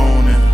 on it.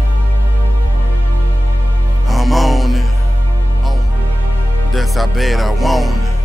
I'm on it. That's how bad I want it.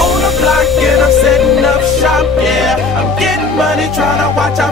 On the block and I'm setting up shop, yeah. I'm getting money, trying to watch out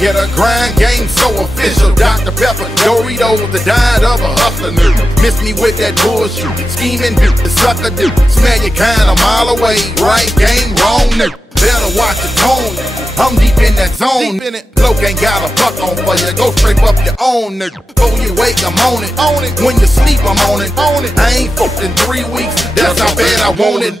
certified a grind game so official. Dr. Pepper, Doritos, the diet of a hustler. Nigga. Miss me with that bullshit, scheming, dude, the sucker dude. Smell you kind a mile away, right game, wrong nigga. Better watch the tone. I'm deep in that zone. In it. Bloke ain't got a buck on for you. Go scrape up your own nigga. Before you wake, I'm on it. On it. When you sleep, I'm on it. On it. I ain't fucked in three weeks. That's how bad I want it.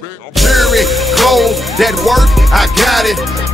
Jury, clothes, that work, I got it.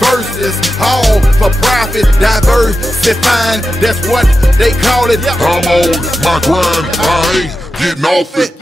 Verses, all for profit, diversifying. That's what they call it. I'm on my grind, I ain't getting off it.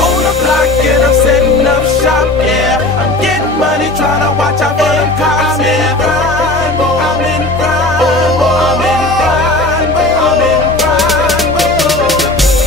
On the block and I'm setting up shop, yeah. I'm getting money, trying to watch out for them cops, yeah. Grind, oh, I'm in grind, oh, I'm in grind, oh, I'm in grind.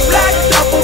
Black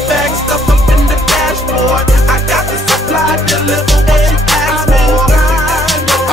bag stuff up in the dashboard. I got the supply, deliver what you ask for.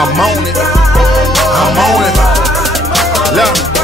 I'm on it. I'm on it. Look,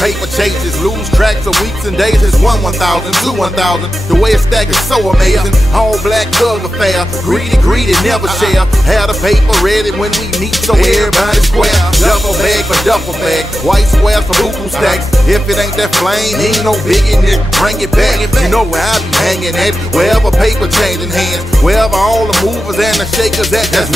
paper chases, lose tracks of weeks and days. It's one 1,000, two 1,000. The way it's stacked is so amazing. All black thug affair. Greedy, greedy, never share. Have the paper ready when we meet, so everybody square. Duffel bag for duffel bag. White squares for buku stacks. If it ain't that flame, ain't no biggie, nigga. Bring it back. You know where I be hanging at. Wherever paper changing hands. Wherever all the movers and the shakers at, that's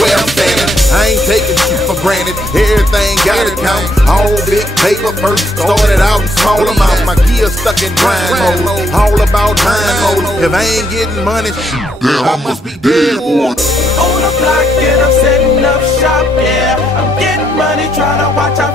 where I'm standing. I ain't taking shit for granted. Everything gotta count. All big paper first. Started out in small amounts. My gear stuck in grind mode. All about mind mode. If I ain't getting money, Damn, I must be dead. On the block and I'm setting up shop, yeah. I'm getting money, trying to watch out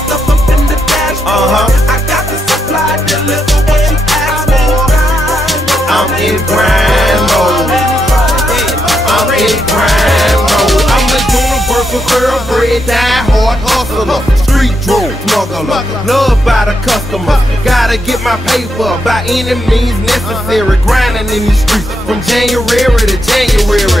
die hard hustler, street drone smuggler, loved by the customer. Gotta get my paper by any means necessary. Grinding in these streets from January to January.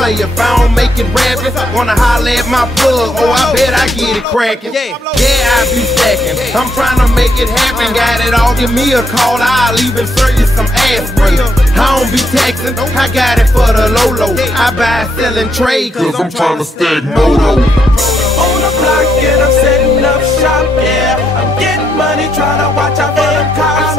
player. If I make it rapping, wanna holler at my plug. Oh, I bet I get it cracking. Yeah, I be stacking. I'm trying to make it happen. Got it all, give me a call. I'll even serve you some aspirin. I don't be taxing. I got it for the low low. I buy, sell, and trade. Cause I'm trying to stack moto. On the block, and I'm setting up shop, yeah. I'm getting money, trying to watch out for them cops,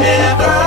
yeah.